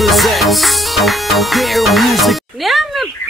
में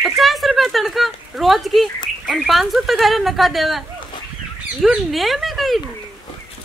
पचास रुपए तड़का रोज की और पाँच सौ तक अरे नका देवे। यू ने में कहीं?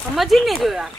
समझ ही नहीं जो यार।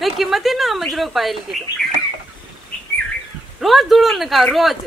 कहीं कीमत ही ना समझ रो पायल की तो। रोज दूड़ो नका, रोज।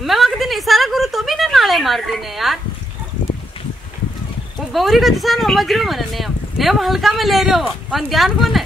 मैं वक्त दिन इशारा करूँ तो भी ना नाले मार देने यार। वो बौरी का दिशा ना समझ रो मैंने नेम। नेम हल्का में ले रहे हो। और ध्यान कौन है?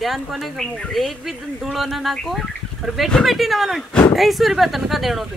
ध्यान कोने एक भी धूलो ना नाको और बेटी बेटी ना मनो ढाई सौ रुपया तनका देनो पे।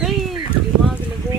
कई दिमाग लगो,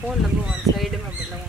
फ़ोन लगो साइड में लगो।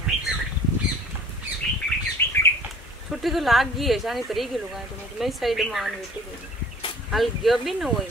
छुट्टी तो लाग गई है, शानी परी की लुगाए तो मैं साइड में आन बेटी को हल गयो भी न होई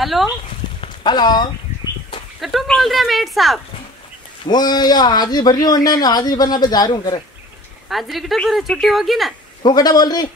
हेलो? हेलो? कटू बोल रहे मेट साहब? मैं या हाजिरी भर रही हूँ ऑनलाइन हाजिरी भरना पे जा रही हूँ करे हाजिरी किटा पर छुट्टी होगी ना। तू कटा बोल रही?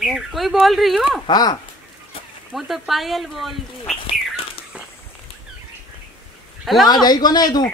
मैं कोई बोल रही हूँ? हाँ। मैं तो पायल बोल रही। हूँ तू आज आई कौन है तू?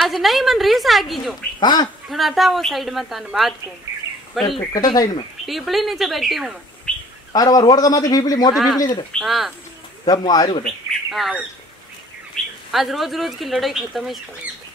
आज नहीं मन रही से आगी जो। हाँ। थोड़ा हटा वो साइड में तन बात को बड़ी कटा साइड में? पीपली नीचे बैठी हूँ अरे वो रोड का माथे पीपली मोटी पीपली जरा हाँ। तब मैं आ रही बेटा। हाँ। आज रोज रोज की लड़ाई खत्म ही करेंगे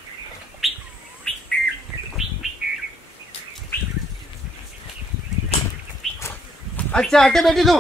अच्छा हटे बेटी तू?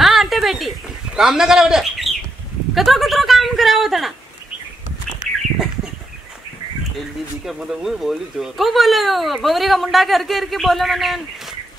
हाँ आटे बेटी काम ना करे बेटे। कतरो कतरो काम कराओ थना जल्दी दी के मतलब मैं बोली ज़ोर। को बोले? हो बवरी का मुंडा के हरके हरके बोले मैंने।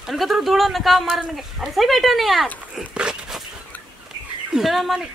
अन कतरो धूड़ो नका मारन के। अरे सही बैठा नहीं यार। तेरा मालिक।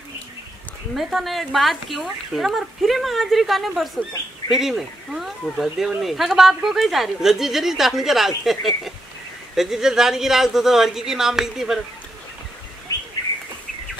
मैं थाने एक बात क्यों? तेरा मार फ्री में हाजिरी काने भर सकता फ्री में? हाँ। वो बर्थडे में नहीं। हाँ बाप को कहीं जा रही हो? रजिस्ट्री थाने के राग रजिस्टर थाने की राग तो तो हर की की नाम लिख दी पर।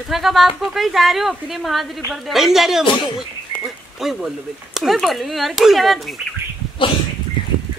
उठा का बाप को कहीं जा रही हो? फ्री में हाजिरी भर दे कहीं जा रही हो? मैं तो वही- वही- वही बोल लो बेटी मैं बोल रही हूँ यार क्या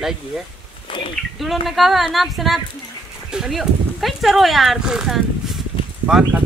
लगी है। जुड़ो ने कहा नाप से नाप। अरे कहीं चलो यार तो इंसान बात को हाँ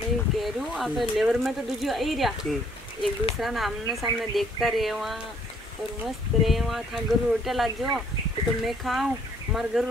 मैं कह रही हूँ आप लेवर में तो दूजी आई रहा हम्म। एक दूसरा ना आमने सामने देखता रहे वहाँ और मस्त रहे वहाँ था घर रोटी ला जो तो मैं खाऊं मार घर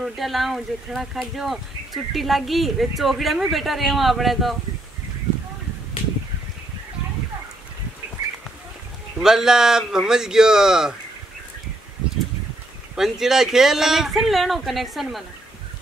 जो थोड़ा खा जो छुट्टी लगी वे चौकड़े में बैठा रहे वहाँ अपने तो। मतलब समझ गयो पंचड़ा खेल कनेक्शन लेनो कनेक्शन मना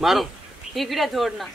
मारो हीकड़े जोड़ना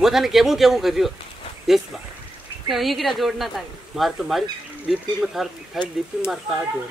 मैं थाने केबू केबू कर रियो इस बार क्यों हीकड़े जोड़ना था मार तो मारी डीपी में थार थार डीपी में मार तार जोड़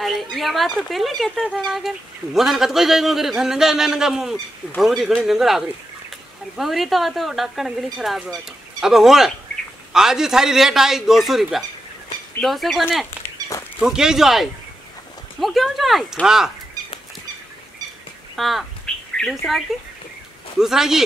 अरे ये बात तो पहले कहता था ना अगर मैं थाने कत कोई जाएगा करे थाने नंगा ना नंगा भवरी घणी नंगर आगरी अरे बवरी तो तो डक्कन आज ही थारी रेट आई दो सौ रुपया दो सौ को ने तू के जो आई मु क्यों जो आई हाँ हाँ दूसरा की दूसरा की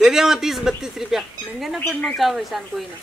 दे दिया मैं तीस बत्तीस रुपया नंगे न पड़नो चाहो शान कोई ना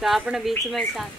तो अपने बीच में शान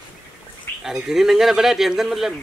अरे किन्हीं नंगे ना पड़ा टेंशन मतलब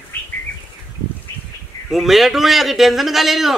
હું મેટું या कि टेंशन का ले रही हो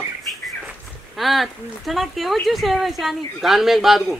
हाँ थोड़ा केवो जो सेव शानी कान में एक बात को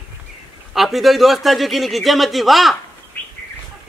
आप ही तो ही दोस्त है जो कि कीजे मत वाह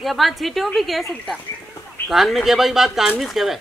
ये बात छीटियों भी कह सकता। कान में के भाई बात? कान में कहवे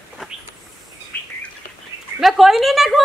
मैं कोई नहीं देखू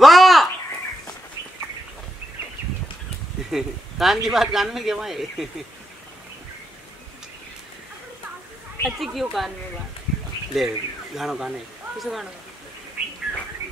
वाह! कान की बात कान में कहवाए अच्छी क्यों कान में बात? ले गानो गाने। किसो गानो?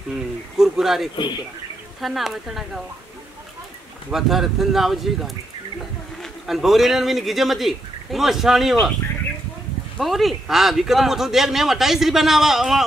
हम्म कुरकुरा रे कुरकुरा। थना आवे थना गाओ। वथार्थन नाव जी अन बौरी ने मिन गिजे मती मो शाणी व बौरी हाँ विकत मो थो देख ने 28 रुपया ना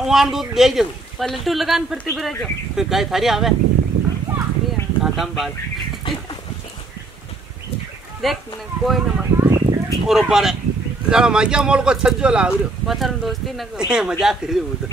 वान दूध देख दे पलटू लगान फरती भरे जो काय थारी आवे खातम काम बाल देख कोई ना मार और पारे जरा मागिया मोल को छज्जो लाव रियो वथार दोस्ती न को मज़ाक करी हूँ तो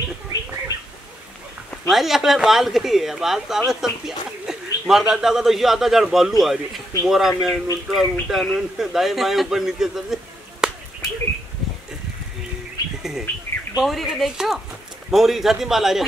मारी अपने बाल गई है बाल तो आवे सब क्या દાદા का तो ये आता जड़ बालू आ रही। मोरा में उल्टा उल्टा दाएँ बाएँ ऊपर नीचे सब बहुरी को देखो। भौरी छाती बाल आ रहा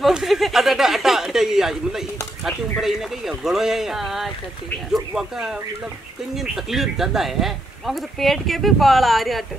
बहुरी को अट अट अट अट ये आज मतलब ये छाती ऊपर इने कही गड़ो है या हाँ है जो वका मतलब कहीं तकलीफ़ ज़्यादा है। वहाँ तो पेट के भी बाल आ रहे अट।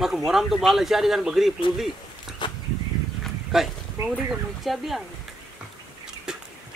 वका मोराम तो बाल अचारी जान बकरी पूरी काय बहुरी को मुच्चा भी आ गया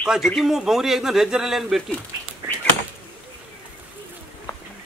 का जदी मु भौरी एकदम रेजर लेन बैठी।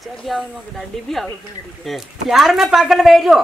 आ बहुरी यार मैं पागल वेजो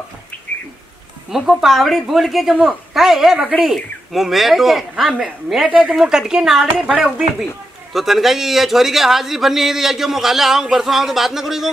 मुको पावड़ी भूल के जो मु काय ए बकड़ी मु मैं तो हाँ। मैं मैं तो जो मु कदकी नालरी फड़े उबी भी तो तनका की ये छोरी के हाजिरी बननी है तो या क्यों मु काले? आऊँ परसों आऊँ तो बात ना करूँ को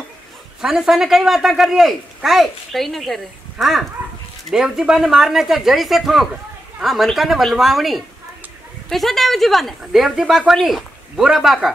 सन सन कई बातें कर रही है। काय? कहीं ना करे। हाँ देवजी बन मारने चाहे जय से थोक। हाँ मनका ने बलवावणी पैसा देव जी बने देवजी बाकोनी बुरा बाका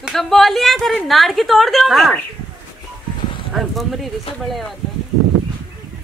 तू कब बोली है तेरे नाड़ की तोड़ दे हाँ बमरी रिसे बड़े आता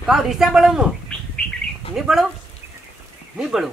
का रिसा बड़ो मु नहीं बड़ो नहीं बड़ो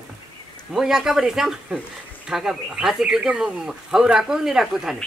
मु यहाँ का रिसा थाका हाथी के जो मु हऊ राखो नहीं राखो थाने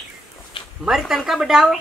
मारी तनका बढ़ाओ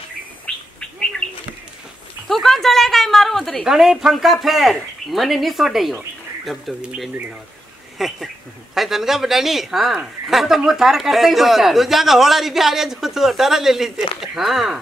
तू कौन चले का मारू उतरी गणे फंका फेर मने नहीं सोडेयो डब डब इन बेंडी बनावत है हाँ तो थारा करते ही जो विचार दूजा होड़ा रुपया आ रहा जो तू अठारह ले लीजिए हाँ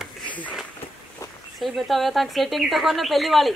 सही बताओ या तक सेटिंग तो करने पहली वाली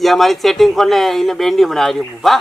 ये हमारी सेटिंग कोने इन्हें बेंडी बना रही हूँ वाह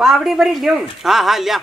पावड़ी भरी लियो हाँ हाँ लिया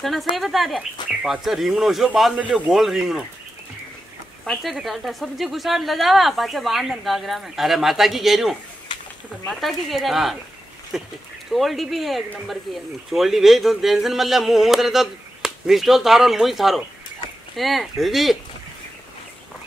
सुना सही बता रहा पाचा रिंगणो छो बाद में लियो गोल रिंगणो पाचे कटा सब्ज़ी गुसाड़ ले जावा पाचे बाँध गागरा में अरे माता की कह रही हूँ माता की कह रहा हाँ है चोल्डी भी है एक नंबर की है। चोल्डी भी तुम टेंशन मतलब मुँह होत रहे तो मिस्टोल थारो मुई थारो। हैं? जी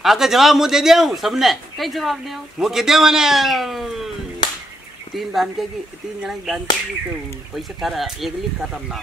आके जवाब मुँह दे दिया हूँ सबने। कई जवाब दे वो किदे माने तीन दान के की तीन जना दान के तो पैसे थारा एक लिख खत्म ना।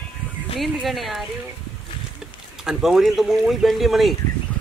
नींद गने आ रही हो। अन बवरीन तो मुँह वही बेंडी मनी।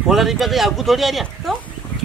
थोड़ा रुपया तो आगू थोड़ी आ रिया तो?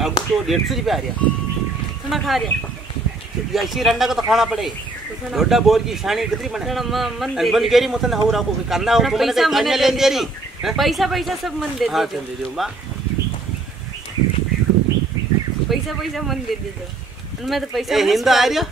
आगू तो डेढ़ रुपया आ रिया खाना खा रिया ऐसी रंडा का तो खाना पड़ेगा ದೊಡ್ಡ ಬೋರ್ಗಿ ಶಾಣಿ ಇಟ್ಟಿದ್ರಿ ಮನೆ ಅಲ್ಲಿ ಬಂದು ಕೇರಿ ಮತ್ತೆ ಹೌರ ಹಾಕೋಕೆ ಕಂದ ಹೋಗ್ಬೇಕು ಮನೆಯಲ್ಲಿ ಅಂದೇರಿ ಪೈಸಾ ಪೈಸಾ ಸಬ್ ಮಂದಿ ಹಾಂ ತಂದಿದ್ದೀವಿ ಮಾ ಪೈಸಾ ಪೈಸಾ ಮಂದಿ ಇದ್ದಿದ್ದು ಮತ್ತೆ ಪೈಸಾ ಹಿಂದೂ ಆರ್ಯ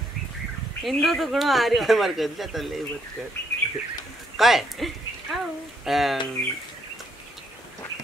ಹಿಂದೂ ತಗೊಂಡು ಆರ್ಯ ಮಾಡ್ಕೊಂಡ್ಲೆ ತಲೆ ಬರ್ಕ ಕಾಯ್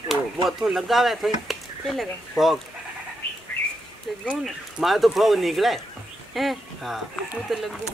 ओ वो तो लगा हुआ थे क्या लगा फॉग लगाओ ना मार तो फॉग निकला है हाँ वो तो लगू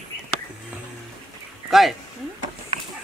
काय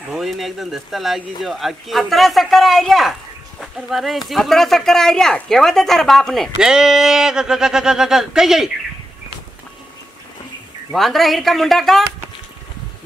भवरी ने एकदम दस्ता लागी जो आकी अतरा चक्कर आ रहा અરે વારે જીવ अतरा चक्कर आ रहा केवा दे तारे बाप ने ए क क क क क कई गई वांदरा हिर का मुंडा का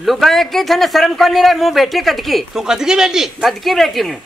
लुगाए की थने शर्म को नहीं रहे मुंह बेटी कदकी तू कद की बेटी कदकी बेटी मुंह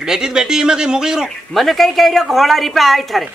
बेटी तो बेटी में कहीं मुकली करो मन कई कह रही होड़ा रिपे आई थारे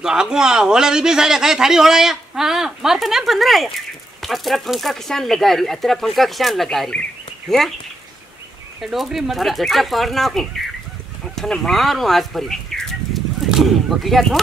तो आगू आ होला री भी सारे कहीं थारी होला या હા મારે તો ને પંદર આયા अतरा पंखा किसान लगा रही अतरा पंखा किसान लगा रही। है डोगरी मर अरे जट्टा पारना को। थने मारू आज परी। बकिया तो।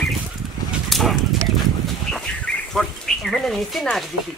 पर मैंने नीचे नाक दी थी।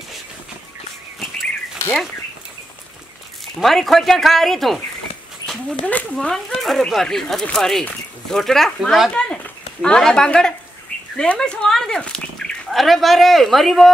है मारी खोजा खा रही तू। बुढ़ले तो वांगड़ अरे पारी अरे पारी ढोटड़ा वांगड़ मोरा बांगड़ ले मैं सवान दे अरे बारे मरी वो।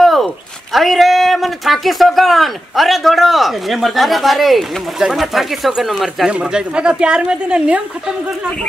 अरे मन थाकी सोगन अरे दौड़ो ये मर जाए अरे बारे ये मर जाए मन थाकी सोगन मर जाए ये मर जाए अगर प्यार में तेने नियम खत्म करना तो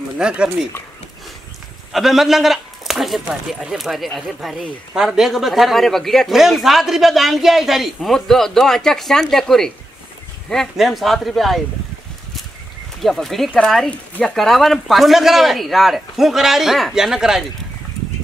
मैं ना करनी अबे मत ना करा अरे बारे अरे बारे अरे बारे तार देख अबे तार बारे बगड़िया नियम सात रुपए दान किया है तारी मु दो दो अचक शांत देखो रे हैं नियम सात रुपए आए या बगड़ी करारी या करावन पास करारी राड़ हूँ करारी या ना करारी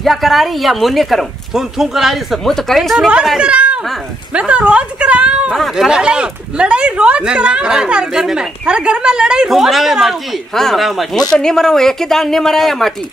या करारी या मुन्ने करूँ? तू तू करा रही सब। मु तो कहीं तो रोज करारी। कराऊं। हाँ। मैं तो रोज कराऊं। हाँ, लड़ाई लड़ाई रोज कराऊं थारे घर में। नहीं। थारे घर में लड़ाई रोज कराऊं। माटी तू हाँ माटी। मु तो नहीं मराऊं एक ही दान नहीं मराया माटी।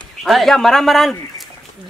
या मरा मरान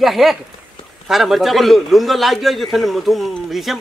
या हेक थारा मरचा को लुंदो लाग गयो जो थने तुम विषम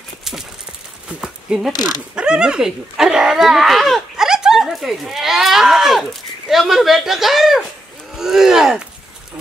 किन्ने कहियो किन्ने कहियो अरे किन्ने कहियो किन्ने कहियो ए मन बेटा कर।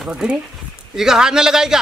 बगड़ी। इका हाथ न लगाएगा।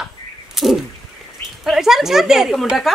अरे अचानक किसान दे रही मुंडा का?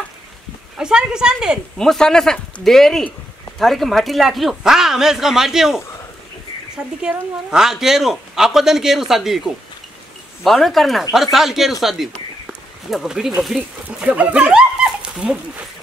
अचानक किसान दे रही मुसन सा देरी। थारे के माटी लाखियो हाँ। मैं इसका माटी हूँ। शादी कह रहा हूँ हाँ केरू। आपको दिन केरू शादी को। बाणो करना। हर साल केरू शादी ये बगड़ी बगड़ी ये बगड़ी।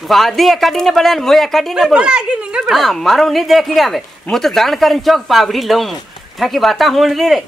वादी एकाडी ने बड़े मु एकाडी ने बोल आगे निंगे बड़ा। हाँ मारो नहीं देख रहा वे। मु तो जान कर चौक पावड़ी लऊं। ठाकी बाता होन रे रे।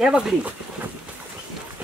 ये बगड़ी।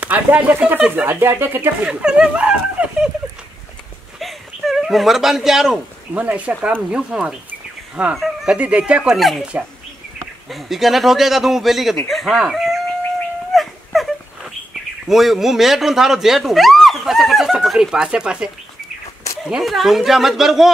ada-ada kecepit juga, ada-ada kecepit juga. હું મરબાન ક્યાં રહું? મને એસા કામ ન્યુ મારું હા કદી દેચા કોની નહીં એસા ઈ કને ઠોકેગા તું પેલી કદું હા. હું હું મેટું થારો જેટું પાસે કટે પકડી પાસે પાસે સુંજા મત ભર કો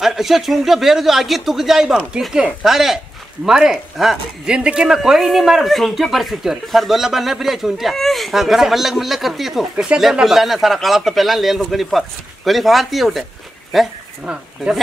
અરે સુંજો ભેર જો આગી તુક જાય બાણ કે? થારે. है मारे। हाँ ज़िंदगी में कोई नहीं मारा सुनते पर से चोरी थार दोला बन न प्रिय छुंटिया। हाँ घरा मल्लक मल्लक करती है तू। ले दोला पुल्ला ना सारा काला तो पहला लेन तो गणी फा गणी फारती है उठे। हैं? हाँ जब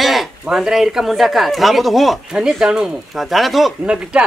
वांद्रा इरका मुंडा का हाँ वो तो हूँ धनी जानू मु हाँ जाने तू। नगटा।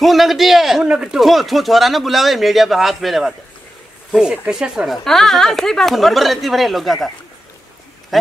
तू नगटी है। तू नगटो। तू तू छोरा ने बुलावे मीडिया पे हाथ फेरे बात। तू। कैसे कैसे स्वरा हाँ हाँ सही बात। नंबर लेती भरे लोगा का हैं?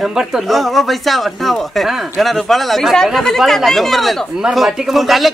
नंबर तो लो. वो पैसा ना वो हाँ। घना रुपया लगा घना रुपया लगा। नंबर ले। मार माटी का मुंडा काले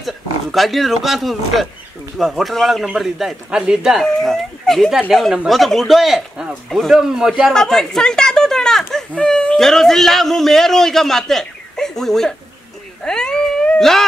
गाड़ी ने रुका तू होटल वाला का नंबर लीधा है तू हाँ लीदा लीदा ले वो तो बूढ़ो है हाँ बूढ़ो मोचार अब बता सल्टा दो थोड़ा केरोसिन ला मु मेरो इका माते उई उई ला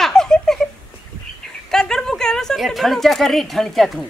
काकर मु रहा ये ठणचा कर रही ठणचा तू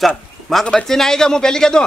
चल माँ का बच्चे ना आएगा मु पहले कह दो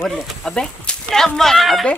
और ले अबे अबे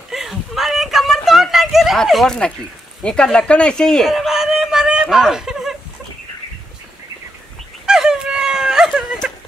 मारे कमर तोड़ना की रे हाँ तोड़ ना की। इनका लकड़ ऐसे ही है। मारे मारे हाँ।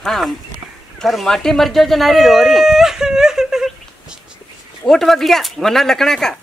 हाँ कर माटी मर जो जनारी रोरी ओट बगड़िया वरना लकड़ा का।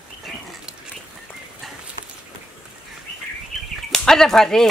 अरे भारे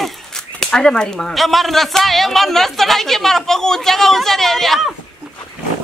अरे मारी माँ। ए मार नसा ए मार नस्त नाही की मार पग ऊँचा का ऊँचा रे। रे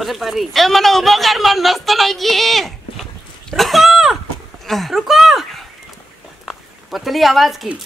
अरे भारी ए मन उभं कर मार नस्त नाही की। रुको। पतली आवाज़ की।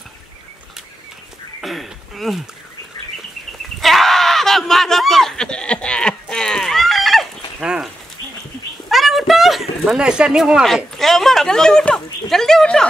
हाँ। अरे उठो। मतलब ऐसा नहीं हुआ जल्दी उठो जल्दी उठो।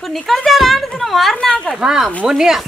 तू निकल जा रहा है तेरा मार ना कर। हाँ मुनिया।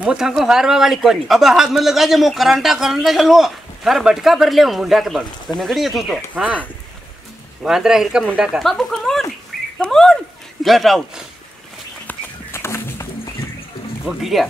मु थको हारवा वाली कोनी। अब हाथ में लगा जे मु करंटा करंटा चलो हर बटका भर ले मुंडा के बड़ू। तो निकड़ी है तू तो। हाँ। वांद्रा हिरका मुंडा come on. Come on. Get out. वो गिरिया